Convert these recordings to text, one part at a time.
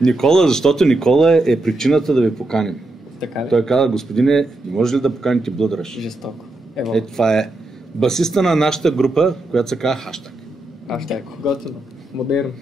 Никола, защото Никола е причината да ви поканим. Така ли? Той каза, господине, не може ли да поканите Блъдръж? Жестоко. Ево, Е, това е басиста на нашата група, която се казва Хаштаг. хаштаг. Готино. Модерно.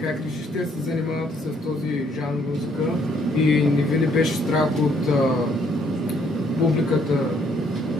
Как решихте да се занимавате с този жанр музика и не ви ли беше страх от а, публиката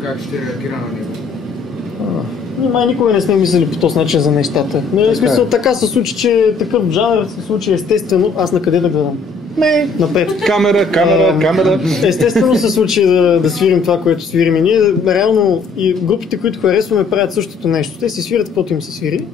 как ще реагира на него? Ние май никога не сме мислили по този начин за нещата. Не, в смисъл така се случи, че такъв жанр се случи естествено. Аз на къде да гледам? Не, напред. Камера, камера, А, камера. Естествено се случи да, да свирим това, което свирим. И ние реално и групите, които харесваме, правят същото нещо. Те си свирят каквото им се свири.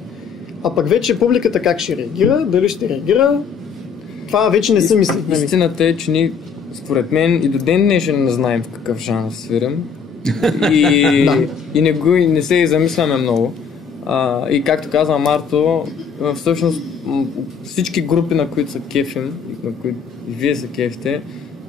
А пък вече публиката как ще реагира, дали ще реагира, това вече не са мисли. Нали? Истината е, че ние, според мен, и до ден днешен не знаем в какъв жанр свирим. И, Да. и не, го, и не се и замисляме много. А, и както каза Марто, всъщност всички групи, на които са кефим, на които вие се кефите,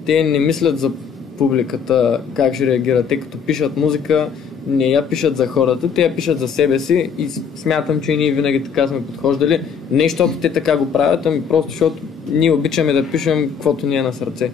те не мислят за публиката, как ще реагира. Те като пишат музика, не я пишат за хората, те я пишат за себе си и смятам, че ние винаги така сме подхождали. Не защото те така го правят, ами просто защото ние обичаме да пишем каквото ни е на сърце.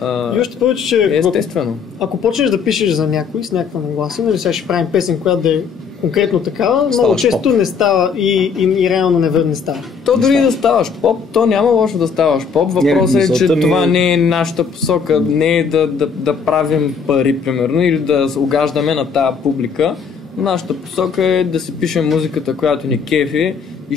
А, И още повече, че ако, естествено. ако почнеш да пишеш за някой с някаква нагласа, нали сега ще правим песен, която да е конкретно такава, много Ставаш често поп. не става и, и, и реално не, не става. То дори да ставаш поп, то няма лошо да ставаш поп. Въпросът е, че ми- това не е нашата посока. Не е да, да, да правим пари, примерно, или да огаждаме на тая публика. Нашата посока е да си пишем музиката, която ни кефи. И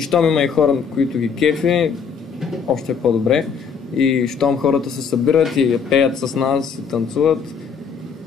щом има и хора, които ги кефи, още е по-добре. И щом хората се събират и я пеят с нас и танцуват,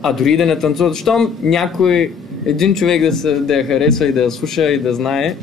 а дори и да не танцуват, щом някой, един човек да, се, да я харесва и да я слуша и да знае,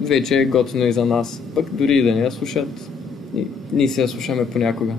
вече е готино и за нас. Пък дори и да не я слушат, и, ние се я слушаме понякога.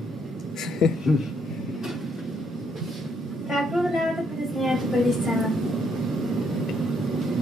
Как преодолявате притеснението преди сцена?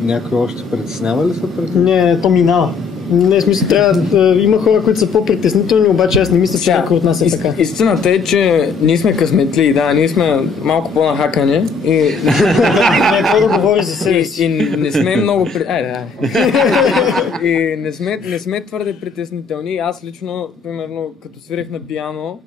Някой още притеснява ли се пред Не, не, то минава. Не, смисъл, трябва да има хора, които са по-притеснителни, обаче аз не мисля, че някой от нас е ис- така. Истината е, че ние сме късметли, да, ние сме малко по-нахакани и, Не, то да говори за себе и, си. и не сме много... При... Айде, айде. И не сме, не сме твърде притеснителни. Аз лично, примерно, като свирих на пиано,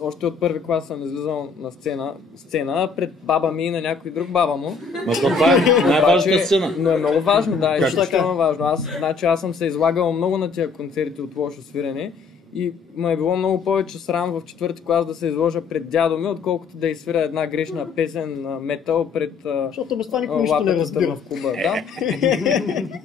още от първи клас съм излизал на сцена, сцена пред баба ми и на някой друг баба му. Ма то това е най-важната Обаче, сцена. Но е много важно, да, е изключително важно. Аз, значи, аз съм се излагал много на тия концерти от лошо свирене и ме е било много повече срам в четвърти клас да се изложа пред дядо ми, отколкото да изсвиря една грешна песен на метал пред Защото без това никой нищо не разбира. в клуба. Да.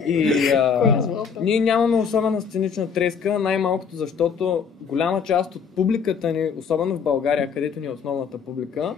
И е а, това? ние нямаме особена сценична треска, най-малкото защото голяма част от публиката ни, особено в България, където ни е основната публика,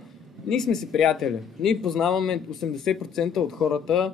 ние сме си приятели. Ние познаваме 80% от хората,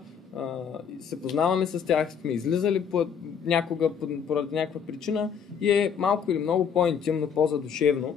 се познаваме с тях, сме излизали по, някога по, поради някаква причина и е малко или много по-интимно, по-задушевно.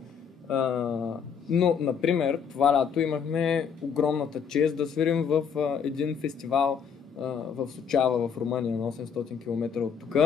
А, но, например, това лято имахме огромната чест да свирим в а, един фестивал а, в Сочава, в Румъния, на 800 км от тук.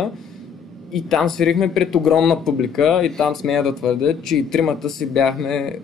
И там свирихме пред огромна публика и там смея да твърдя, че и тримата си бяхме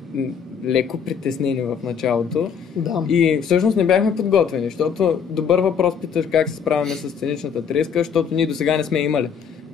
леко притеснени в началото. Да. И всъщност не бяхме подготвени, защото добър въпрос питаш как се справяме с сценичната треска, защото ние до сега не сме имали.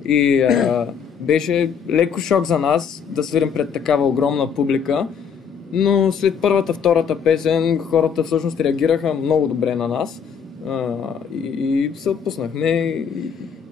И а, беше леко шок за нас да свирим пред такава огромна публика, но след първата, втората песен хората всъщност реагираха много добре на нас а, и, и се отпуснахме и,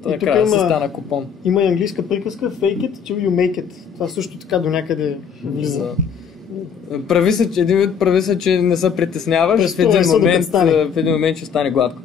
и накрая се стана купон. Има и английска приказка fake it till you make it. Това също така до някъде влиза. Прави се, че един вид прави се, че не се притесняваш, в Преструвай един, момент, в един момент ще стане гладко.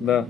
Да.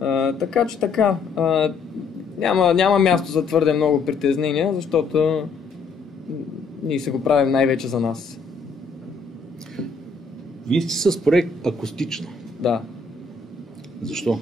А, така че така. А, няма, няма място за твърде много притеснения, защото ние се го правим най-вече за нас. Вие сте с проект акустично. Да. Защо?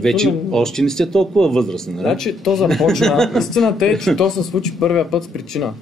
Вече не- още не сте толкова възрастни, нали? Значи то започна. Истината е, че то се случи първия път с причина.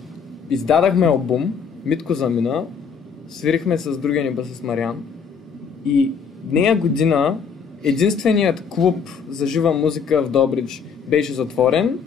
Издадахме албум, Митко замина, свирихме с другия ни басист Мариан и нея година единственият клуб за жива музика в Добрич беше затворен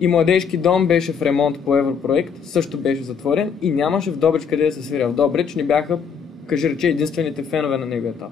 и младежки дом беше в ремонт по Европроект, също беше затворен и нямаше в Добрич къде да се свиря. В Добрич ни бяха, кажи рече, единствените фенове на неговия етап.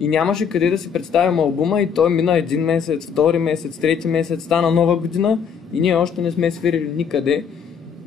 И нямаше къде да си представим албума и той мина един месец, втори месец, трети месец, стана нова година и ние още не сме свирили никъде.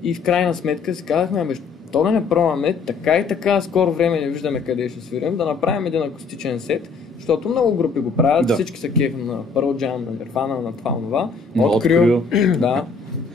И в крайна сметка си казахме, ами то да не пробваме, така и така скоро време не виждаме къде ще свирим, да направим един акустичен сет, защото много групи го правят, Да. всички са кеф на Pearl Jam, на Nirvana, на това, Открил, Открил. да.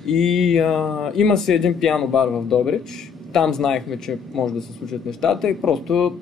И а, има си един пиано бар в Добрич, там знаехме, че може да се случат нещата и просто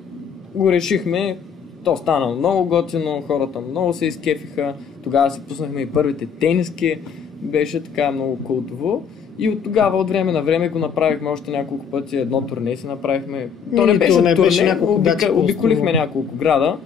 го решихме. То стана много готино, хората много се изкефиха. Тогава си пуснахме и първите тениски, беше така много култово. И от тогава, от време на време го направихме още няколко пъти. Едно турне си направихме. То не Мини беше турне, турне, беше няколко обика, обиколихме няколко града.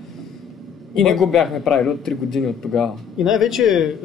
И не го бяхме правили от 3 години от тогава. И най-вече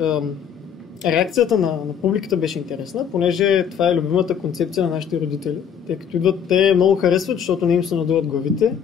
реакцията на, на публиката беше интересна, понеже това е любимата концепция на нашите родители. Тъй като идват, те много харесват, защото не им се надуват главите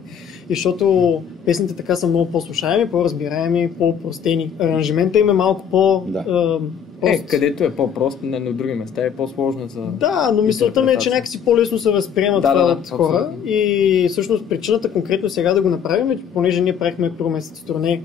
и защото песните така са много по-слушаеми, по-разбираеми, по-простени. Аранжимента им е малко по... Да. Ам, Е, където е по-прост, на, на други места е по-сложно за... Да, но мисълта ми е, че някакси по-лесно се възприема Да, това да, от да, хора. абсолютно. И всъщност причината конкретно сега да го направим е, понеже ние правихме първо месец турне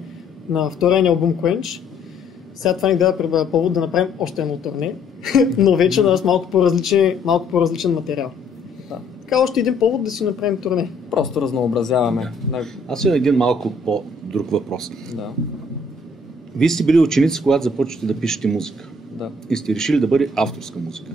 на втория ни албум Quench, сега това ни дава повод да направим още едно турне, но вече да с малко по-различен, малко по-различен материал. Да. Така още един повод да си направим турне. Просто разнообразяваме. Да. Аз имам един малко по-друг въпрос. да. Вие сте били ученици, когато започвате да пишете музика. да. И сте решили да бъде авторска музика.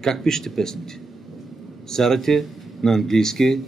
Как пишете песните? Сядате на английски,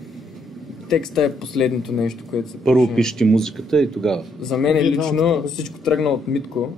Текста е последното нещо, което се първо пише. пишете музиката и тогава. За мен двамата лично всичко тръгна от Митко.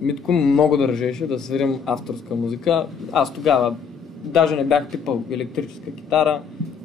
Митко много държеше да свирим авторска музика. Аз тогава даже не бях пипал електрическа китара.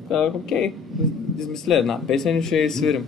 Казах, окей, измисля една песен и ще я свирим.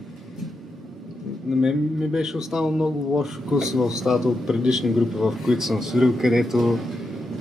На мен ми беше останал много лош вкус в устата от предишни групи, в които съм свирил, където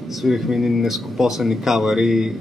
свирихме едни нескопосани кавари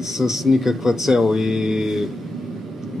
с никаква цел и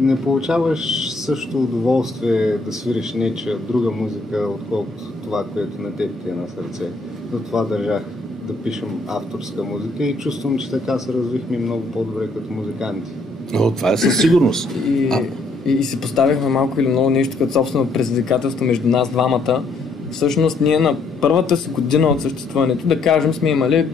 не получаваш също удоволствие да свириш нечия друга музика, отколкото това, което на теб ти е на сърце. Затова държах да пишем авторска музика и чувствам, че така се развихме много по-добре като музиканти. О, това е със сигурност. И, А. и, и си поставихме малко или много нещо като собствено предизвикателство между нас двамата. Всъщност ние на първата си година от съществуването, да кажем, сме имали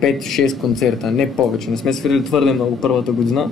5-6 концерта, не повече. Не сме свирили твърде много първата година,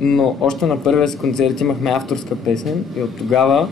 но още на първия си концерт имахме авторска песен и от тогава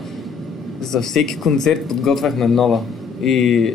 за всеки концерт подготвяхме нова. И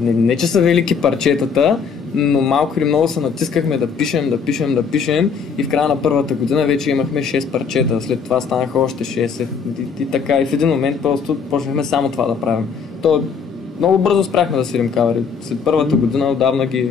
не, не, че са велики парчетата, но малко или много се натискахме да пишем, да пишем, да пишем и в края на първата година вече имахме 6 парчета, след това станаха още 6 и, и така и в един момент просто почнахме само това да правим. То много бързо спряхме да свирим кавери. След първата година отдавна ги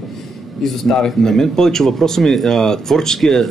изоставихме. На мен повече въпроса ми, а, творческия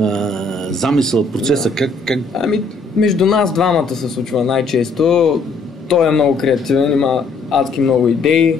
а, замисъл, процеса, как, как Ами, между нас двамата се случва най-често. Той е много креативен, има адски много идеи.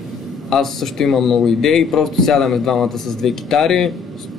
Аз също имам много идеи. Просто сядаме двамата с две китари,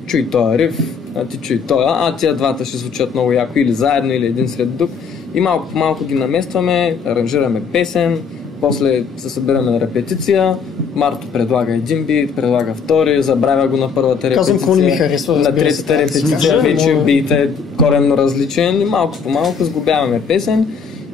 чуй този риф, а ти чуй този, а тия двата ще звучат много яко или заедно, или един сред друг. И малко по малко ги наместваме, аранжираме песен, после се събираме на репетиция, Марто предлага един бит, предлага втори, забравя го на първата репетиция. Казвам, какво не ми харесва, На третата репетиция вече бит е коренно различен и малко по малко сгубяваме песен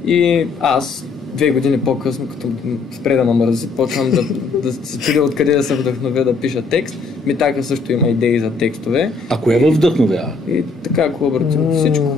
и аз две години по-късно, като спре да ме мързи, почвам да, да се чудя откъде да се вдъхновя да пиша текст. Митака също има идеи за текстове а кое ме вдъхновява? и така колаборативно всичко.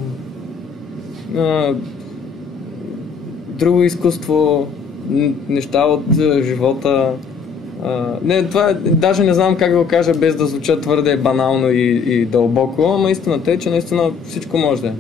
А, друго изкуство, неща от живота. А, не, това е, даже не знам как да го кажа без да звуча твърде банално и, и дълбоко, ама истината е, че наистина всичко може да е.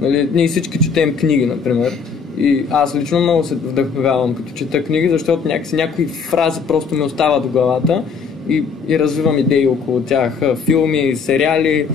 Нали, ние всички четем книги, например. И аз лично много се вдъхновявам като чета книги, защото някакси някои фрази просто ми остават в главата и, и развивам идеи около тях. Филми, сериали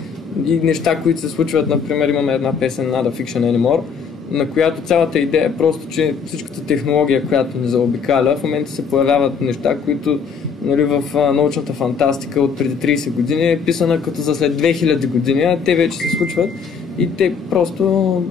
и неща, които се случват. Например, имаме една песен Nada Fiction Anymore, на която цялата идея е просто, че всичката технология, която ни заобикаля, в момента се появяват неща, които нали, в научната фантастика от преди 30 години е писана като за след 2000 години, а те вече се случват и те просто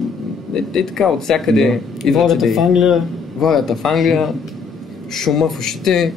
е, е така от всякъде идват Волята в Англия. Волята в Англия, шума в ушите,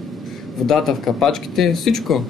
водата в капачките, всичко.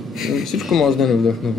Всичко може да ни вдъхнови.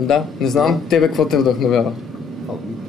Да, не знам тебе какво те вдъхновява.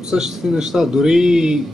Същите неща, дори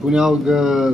понякога,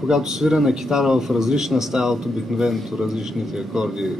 когато свира на китара в различна стая от обикновеното, различните акорди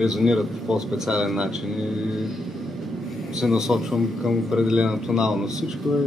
резонират по по-специален начин и се насочвам към определена тоналност. Всичко е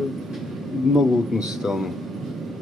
много относително.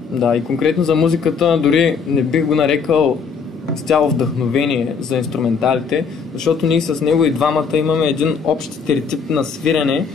Да, и конкретно за музиката дори не бих го нарекал с цяло вдъхновение за инструменталите, защото ние с него и двамата имаме един общ стереотип на свирене,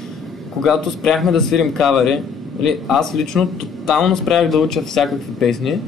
когато спряхме да свирим кавери. нали, Аз лично тотално спрях да уча всякакви песни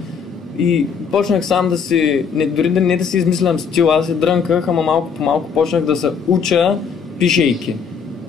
и почнах сам да си, не, дори да не да си измислям стил, аз се дрънках, ама малко по малко почнах да се уча пишейки.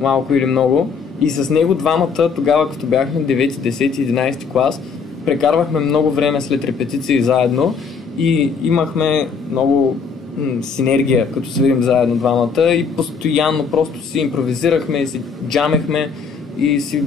Малко или много. И с него двамата, тогава като бяхме 9, 10, 11 клас, прекарвахме много време след репетиции заедно и имахме много м- синергия, като свирим заедно двамата. И постоянно просто си импровизирахме, си джамехме и си,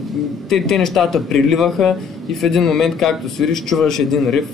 те, те нещата приливаха и в един момент, както свириш, чуваш един риф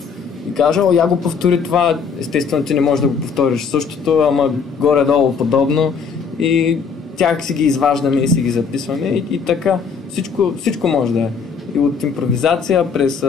и кажа, о, я го повтори това, естествено ти не можеш да го повториш същото, ама горе-долу подобно и тях си ги изваждаме и си ги записваме и, и така. Всичко, всичко може да е. И от импровизация през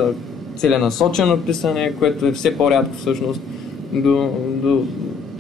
целенасочено писане, което е все по-рядко всъщност, до, до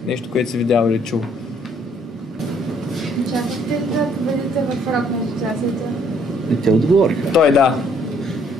нещо, което си видял или чул. Очаквате да победите в рок на асоциацията? И те отговориха. Той да,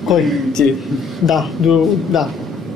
Кой? ти. Да, до, да.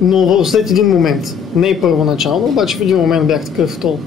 Но след един момент. Не и първоначално, обаче в един момент бях такъв то.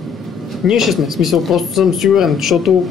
Ние ще сме. В смисъл, просто съм сигурен, защото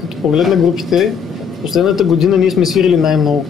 като погледна групите, последната година ние сме свирили най-много.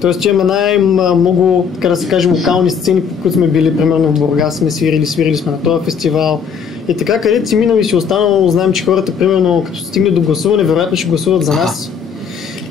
Тоест, че имаме най-много, така да се каже, локални сцени, по които сме били, примерно в Бургас сме свирили, свирили сме на този фестивал. И така, където си минал и си останал, знаем, че хората, примерно, като стигне до гласуване, вероятно ще гласуват за нас.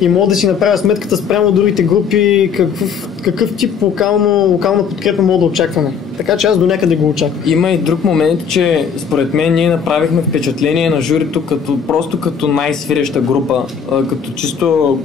И мога да си направя сметката спрямо другите групи, какъв, какъв тип локално, локална подкрепа мога да очакваме. Така че аз до някъде го очаквам. Има и друг момент, че според мен ние направихме впечатление на журито като, просто като най-свиреща група, като чисто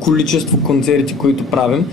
количество концерти, които правим.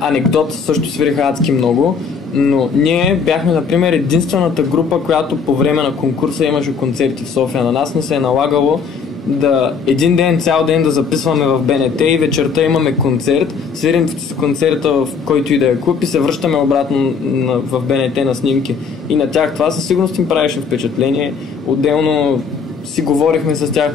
Анекдот също свириха адски много, но ние бяхме, например, единствената група, която по време на конкурса имаше концерти в София. На нас не се е налагало да един ден, цял ден да записваме в БНТ и вечерта имаме концерт, свирим с концерта в който и да е клуб и се връщаме обратно на, в БНТ на снимки. И на тях това със сигурност им правеше впечатление. Отделно си говорихме с тях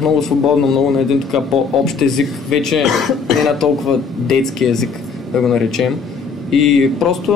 много свободно, много на един така по-общ език, вече не на толкова детски език, да го наречем. И просто,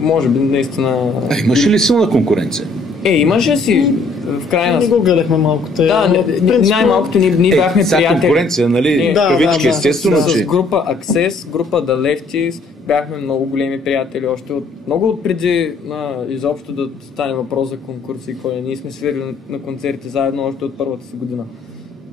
може би, наистина... А имаше ли силна конкуренция? Е, имаше си, в крайна Не го гледахме малко. Те, да, но, най-малкото ние, ние бяхме е, сега приятели. конкуренция, нали? Ние- Да, Кавички, да, да. естествено, с, че... с група Access, група The Lefties, бяхме много големи приятели, още от много от преди на, изобщо да стане въпрос за конкурси и какво не. Ние сме свирили на, на концерти заедно още от първата си година.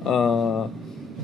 А,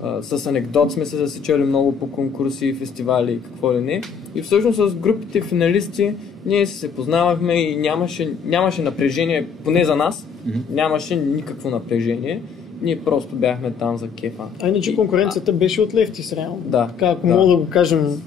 а, с анекдот сме се засичали много по конкурси и фестивали и какво ли не. И всъщност с групите финалисти ние се познавахме и нямаше, нямаше напрежение, поне за нас, Нямаше никакво напрежение. Ние просто бяхме там за кефа. А иначе конкуренцията беше от лефти реално. Да, Така, ако да. мога да го кажем,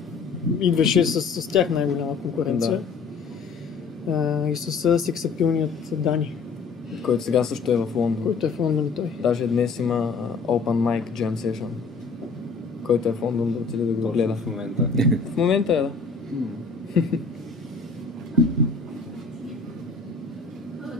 идваше с, с тях най-голяма конкуренция. А, и с а, сексапилният Дани, който сега също е в Лондон. който е в Лондон и той. Даже днес има а, Open Mic Jam Session, който е в Лондон да отиде да го гледа. в момента. В момента е, да.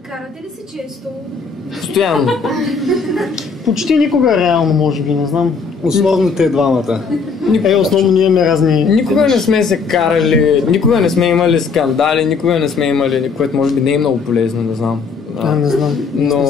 Карате ли се често? Постоянно. Почти никога реално, може би, не знам. Основно те двамата. Е, основно ние имаме разни... Никога не сме се карали, никога не сме имали скандали, никога не сме имали, което може би не е много полезно, не знам. А, не знам. Но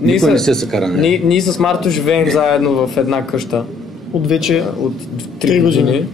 ние, Никой не с- се съкара, не. ние, ние с Марто живеем заедно в една къща От вече... от Три 3 години. години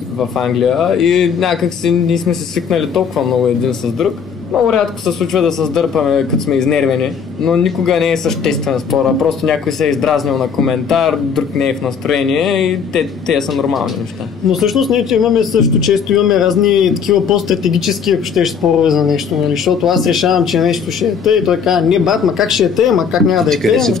в Англия и някак си ние сме се свикнали толкова много един с друг. Много рядко се случва да се сдърпаме, като сме изнервени, но никога не е съществен спора. Просто някой се е издразнил на коментар, друг не е в настроение и те, те са нормални неща. Но всъщност ние имаме също често имаме разни такива по-стратегически, ако щеш, спорове за нещо, нали? Защото аз решавам, че нещо ще е тъй, той казва, не бат, ма как ще е тъй, ма как няма да е Че къде тъй. си в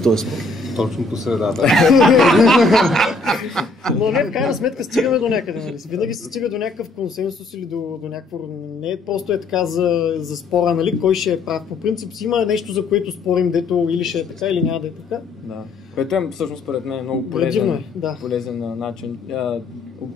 този спор? Точно по средата. Но не, в крайна сметка стигаме до някъде. Нали? Винаги се стига до някакъв консенсус или до, до някакво... Не е просто е така за, за спора, нали? Кой ще е прав. По принцип си има нещо, за което спорим, дето или ще е така, или няма да е така. Да. Което е всъщност според мен много Градивно полезен, е, да. полезен начин. А,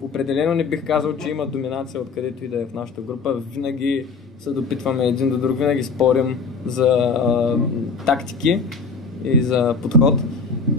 определено не бих казал, че има доминация откъдето и да е в нашата група. Винаги се допитваме един до друг, винаги спорим за а, тактики и за подход.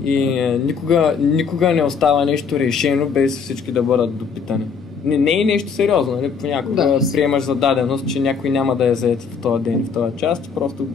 И е, никога, никога не остава нещо решено без всички да бъдат допитани. Не, не е нещо сериозно, нали? Понякога Да. приемаш за даденост, че някой няма да е заед в този ден, в този час, ти просто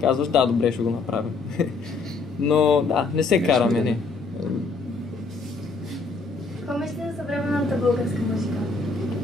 казваш да, добре, ще го направим. Но да, не се караме, не. Какво мислите за съвременната българска музика?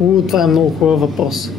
У, това е много хубав въпрос.